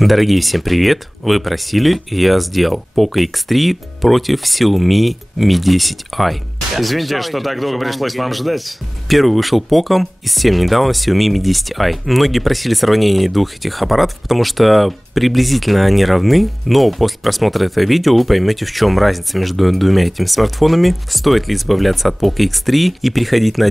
Дорогие, всем привет! Вы просили, и я сделал Poco X3 против Xiaomi Mi 10i. Извините, что так долго пришлось вам ждать. Первый вышел Poco и совсем недавно Xiaomi Mi 10i. Многие просили сравнения двух этих аппаратов, потому что приблизительно они равны, но после просмотра этого видео вы поймете, в чем разница между двумя этими смартфонами, стоит ли избавляться от Poco X3 и переходить на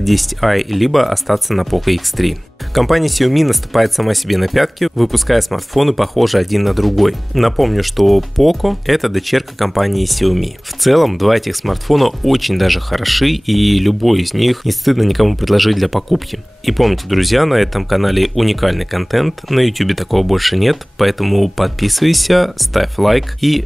10i, либо остаться на Poco X3. Компания Xiaomi наступает сама себе на пятки, выпуская смартфоны похожие один на другой. Напомню, что Poco — это дочерка компании Xiaomi. В целом, два этих смартфона очень даже хороши, и любой из них не стыдно никому предложить для покупки. И помните, друзья, на этом канале уникальный контент, на YouTube такого больше нет, поэтому подписывайся, ставь лайк и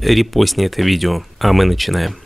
репостни это видео. А мы начинаем.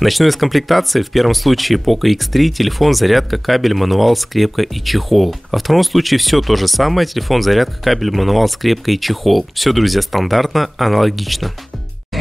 Начну из комплектации. В первом случае Poco X3 телефон, зарядка, кабель, мануал, скрепка и чехол. Во втором случае все то же самое. Телефон, зарядка, кабель, мануал, скрепка и чехол. Все, друзья, стандартно, аналогично.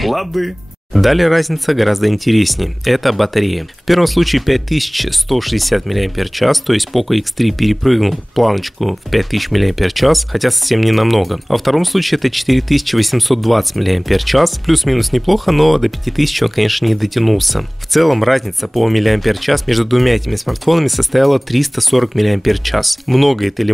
Лады. Далее разница гораздо интереснее. Это батарея. В первом случае 5160 мАч, то есть Poco X3 перепрыгнул планочку в 5000 мАч, хотя совсем не намного. А во втором случае это 4820 мАч, плюс-минус неплохо, но до 5000 он, конечно, не дотянулся. В целом разница по мАч между двумя этими смартфонами составила 340 мАч. Много это или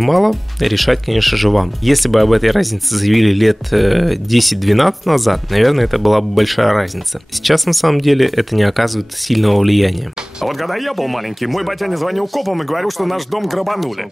мало, решать, конечно же, вам. Если бы об этой разнице заявили лет 10-12 э, назад, наверное, это была бы большая разница разница. Сейчас на самом деле это не оказывает сильного влияния. А вот когда я был маленький, мой батя не звонил копам и говорил, что наш дом грабанули.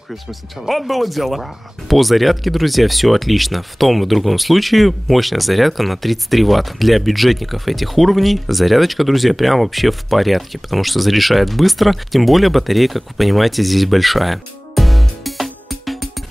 Вот было дело. По зарядке, друзья, все отлично. В том и другом случае мощная зарядка на 33 ватта. Для бюджетников этих уровней зарядочка, друзья, прям вообще в порядке, потому что зарешает быстро, тем более батарея, как вы понимаете, здесь большая.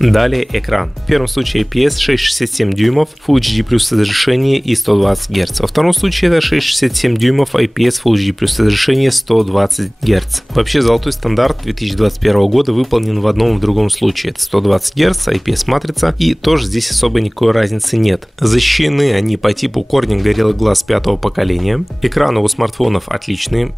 Далее экран. В первом случае IPS 667 дюймов, Full HD плюс разрешение и 120 Гц. Во втором случае это 667 дюймов, IPS Full HD плюс разрешение 120 Гц. Вообще золотой стандарт 2021 года выполнен в одном и в другом случае. Это 120 Гц, IPS матрица и тоже здесь особо никакой разницы нет. Защищены они по типу Corning Gorilla Glass пятого поколения. Экраны у смартфонов отличные.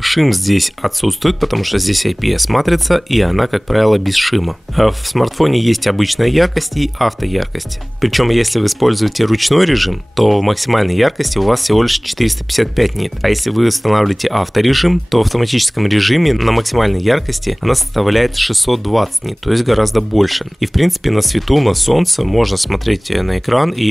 Шим здесь отсутствует, потому что здесь IPS матрица и она, как правило, без шима. А в смартфоне есть обычный обычная яркость и автояркость. Причем, если вы используете ручной режим, то в максимальной яркости у вас всего лишь 455 нит. А если вы устанавливаете авторежим, то в автоматическом режиме на максимальной яркости она составляет 620 нит, то есть гораздо больше. И в принципе на свету, на солнце можно смотреть на экран, и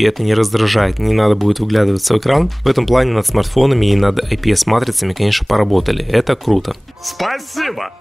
это не раздражает, не надо будет выглядываться в экран. В этом плане над смартфонами и над IPS-матрицами, конечно, поработали. Это круто. Спасибо!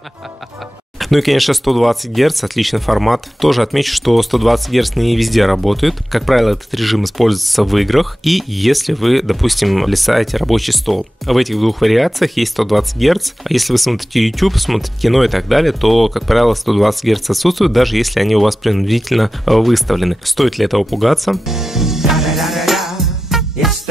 Ну и, конечно, 120 Гц, отличный формат. Тоже отмечу, что 120 Гц не везде работает. Как правило, этот режим используется в играх и если вы, допустим, листаете рабочий стол. В этих двух вариациях есть 120 Гц, а если вы смотрите YouTube, смотрите кино и так далее, то, как правило, 120 Гц отсутствует, даже если они у вас принудительно выставлены. Стоит ли этого пугаться?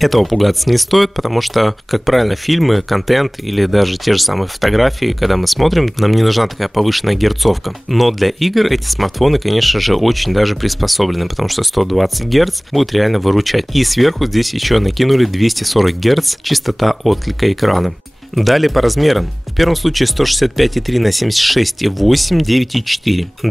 Этого пугаться не стоит, потому что, как правильно, фильмы, контент или даже те же самые фотографии, когда мы смотрим, нам не нужна такая повышенная герцовка. Но для игр эти смартфоны, конечно же, очень даже приспособлены, потому что 120 Гц будет реально выручать. И сверху здесь еще накинули 240 Гц частота отклика экрана. Далее по размерам. В первом случае 165,3 на 76,8, 9,4.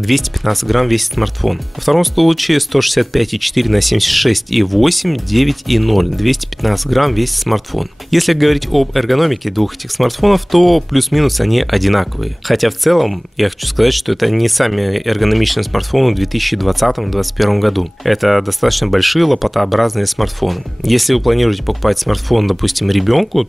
215 грамм весит смартфон. Во втором случае 165,4 на 76,8, 9,0. 215 грамм весит смартфон. Если говорить об эргономике двух этих смартфонов, то плюс-минус они одинаковые. Хотя в целом я хочу сказать, что это не сами эргономичные смартфоны в 2020-2021 году. Это достаточно большие лопатообразные смартфоны. Если вы планируете покупать смартфон, допустим, ребенку,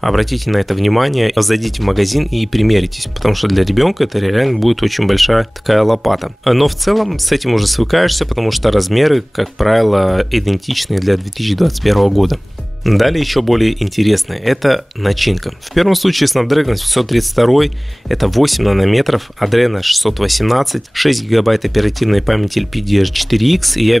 обратите на это внимание зайдите в магазин и примеритесь, потому что для ребенка это реально будет очень большая такая лопата. Но в целом с этим уже свыкаешься, потому что размеры, как правило, идентичны для 2021 года. Далее еще более интересное, это начинка. В первом случае Snapdragon 732 это 8 нанометров, Adreno 618, 6 гигабайт оперативной памяти LPDDR4X, и я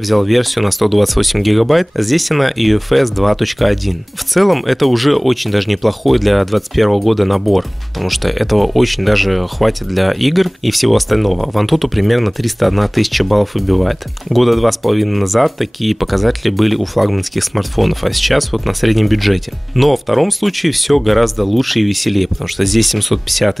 взял версию на 128 гигабайт. Здесь она UFS 2.1. В целом это уже очень даже неплохой для 2021 года набор, потому что этого очень даже хватит для игр и всего остального. В Antutu примерно 301 тысяча баллов выбивает. Года два с половиной назад такие показатели были у флагманских смартфонов, а сейчас вот на на среднем бюджете. Но во втором случае все гораздо лучше и веселее, потому что здесь 750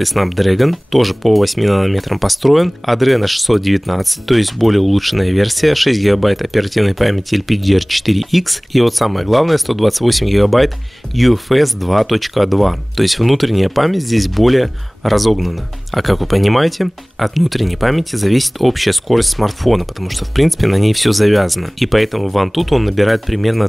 Snapdragon, тоже по 8 нанометрам построен, Adreno 619, то есть более улучшенная версия, 6 гигабайт оперативной памяти LPDDR4X и вот самое главное 128 гигабайт UFS 2.2, то есть внутренняя память здесь более разогнана. А как вы понимаете, от внутренней памяти зависит общая скорость смартфона, потому что в принципе на ней все завязано. И поэтому в Antutu он набирает примерно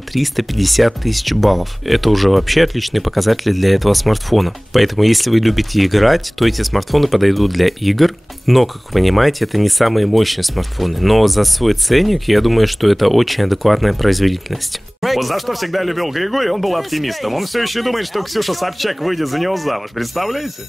350 тысяч баллов. Это уже вообще отличные показатели для этого смартфона. Поэтому если вы любите играть, то эти смартфоны подойдут для игр. Но, как вы понимаете, это не самые мощные смартфоны. Но за свой ценник, я думаю, что это очень адекватная производительность. Вот за что всегда любил Григорий, он был оптимистом. Он все еще думает, что Ксюша Собчак выйдет за него замуж. Представляете?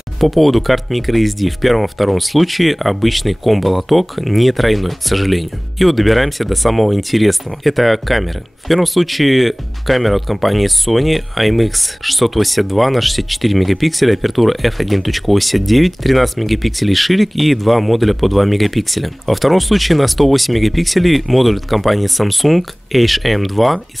По поводу карт microSD. В первом и втором случае обычный комбо-лоток не тройной, к сожалению. И вот добираемся до самого интересного. Это камеры. В первом случае камера от компании Sony IMX 682 на 64 мегапикселя, апертура f1.89, 13 мегапикселей ширик и два модуля по 2 мегапикселя. Во втором случае на 108 мегапикселей модуль от компании Samsung HM2 из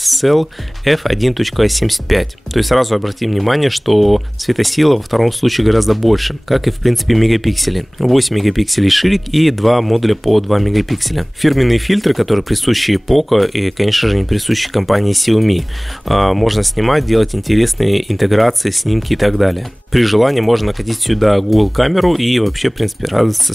Cell f1.75. То есть сразу обратим внимание, что светосила во втором случае гораздо больше, как и в принципе мегапиксели. 8 мегапикселей ширик и два модуля по 2 мегапикселя. Фирменные фильтры, которые присущи Poco и, конечно же, не присущи компании Xiaomi. А, можно снимать, делать интересные интеграции, снимки и так далее. При желании можно накатить сюда Google камеру и вообще, в принципе, радоваться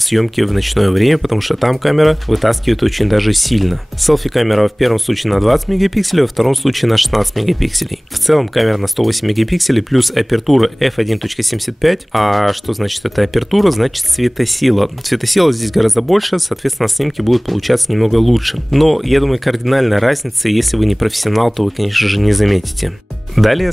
съемке в ночное время, потому что там камера вытаскивает очень даже сильно. Селфи-камера в первом случае на 20 мегапикселей, во втором случае на 16 мегапикселей. В целом камера на 108 мегапикселей плюс апертура f1.75. А что значит эта апертура? Значит светосила. Светосила здесь гораздо больше, соответственно, снимки будут получаться немного лучше. Но я думаю, кардинальная разница, если вы не профессионал, то вы, конечно же, не заметите. Далее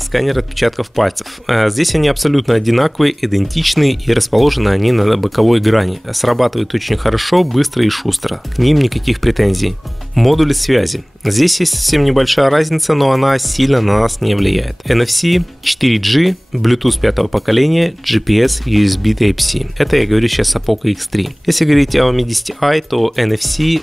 сканер отпечатков пальцев. А, здесь они абсолютно одинаковые, идентичные и расположены они на боковой грани. Срабатывают очень хорошо, быстро и шустро. К ним никаких претензий. Модули связи. Здесь есть совсем небольшая разница, но она сильно на нас не влияет. NFC, 4G, Bluetooth пятого поколения, GPS, USB Type-C. Это я говорю сейчас о Poco X3. Если говорить о Mi 10i, то NFC,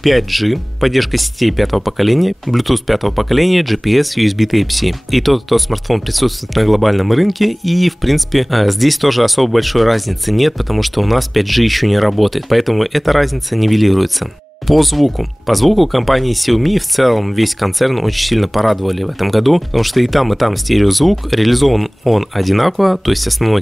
5G, поддержка сетей пятого поколения, Bluetooth пятого поколения, GPS, USB Type-C. И тот, и смартфон присутствует на глобальном рынке, и в принципе а, здесь тоже особо большой разницы нет, потому что у нас 5G еще не работает, поэтому эта разница нивелируется. По звуку. По звуку компании Xiaomi в целом весь концерн очень сильно порадовали в этом году, потому что и там, и там стереозвук, реализован он одинаково, то есть основной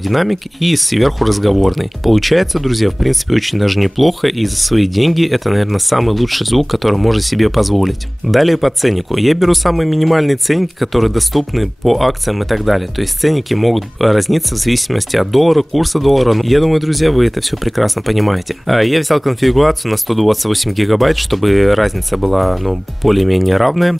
динамик и сверху разговорный. Получается, друзья, в принципе очень даже неплохо, и за свои деньги это, наверное, самый лучший звук, который можно себе позволить. Далее по ценнику. Я беру самые минимальные ценники, которые доступны по акциям и так далее. То есть ценники могут разниться в зависимости от доллара, курса доллара. Я думаю, друзья, вы это все прекрасно понимаете. А, я взял конфигурацию на 128 гигабайт гигабайт, чтобы разница была ну, более-менее равная.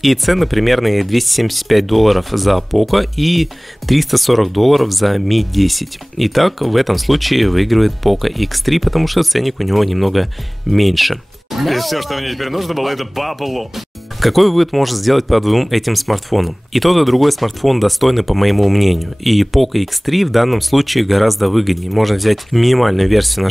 И цены примерно 275 долларов за Poco и 340 долларов за Mi 10. Итак, в этом случае выигрывает Poco X3, потому что ценник у него немного меньше. И все, что мне теперь нужно было, это бабло. Какой вывод можно сделать по двум этим смартфонам? И тот, и другой смартфон достойны, по моему мнению. И Poco X3 в данном случае гораздо выгоднее. Можно взять минимальную версию на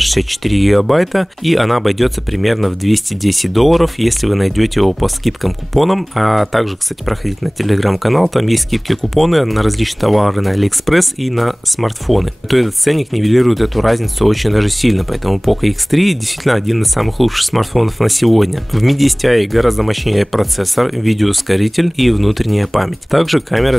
64 гигабайта, и она обойдется примерно в 210 долларов, если вы найдете его по скидкам купонам. А также, кстати, проходить на телеграм-канал, там есть скидки купоны на различные товары на AliExpress и на смартфоны. То этот ценник нивелирует эту разницу очень даже сильно, поэтому Poco X3 действительно один из самых лучших смартфонов на сегодня. В Mi 10i гораздо мощнее процессор процессор, видеоускоритель и внутренняя память. Также камера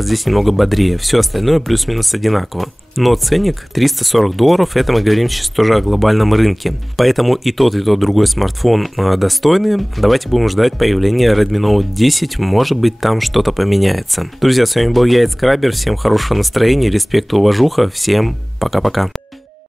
здесь немного бодрее, все остальное плюс-минус одинаково. Но ценник 340 долларов, это мы говорим сейчас тоже о глобальном рынке. Поэтому и тот, и тот другой смартфон а, достойны. Давайте будем ждать появления Redmi Note 10, может быть там что-то поменяется. Друзья, с вами был я, Крабер, всем хорошего настроения, респект, уважуха, всем пока-пока.